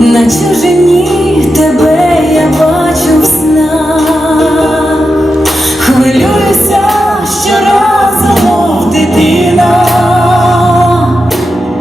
На чужині тебе я бачу в снах, хвилююся щоразу, мов дитина.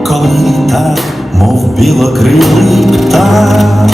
коли так, мов білокрилий птах,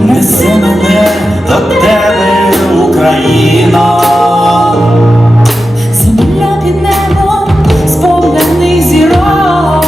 несе мене до тебе, Україно, Земля під небом сповнений зірок,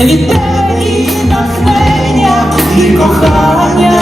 від тебе і натхнення, і кохання.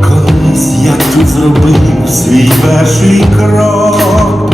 колись я тут зробив свій перший крок,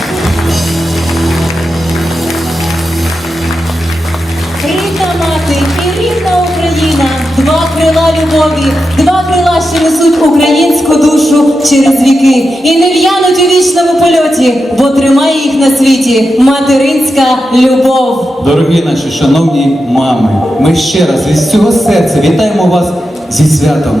нові, два крила, що несуть українську душу через віки і не в'януть у вічному польоті, бо тримає їх на світі материнська любов. Дорогі наші шановні мами, ми ще раз від всього серця вітаємо вас зі святом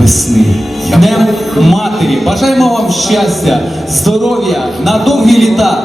весни. Днем матері! Бажаємо вам щастя, здоров'я на довгі літа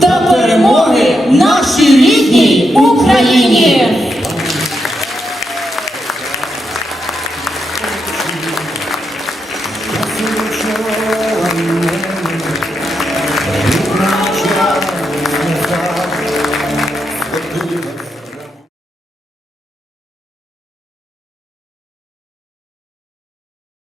Та перемоги нашій рідній Україні!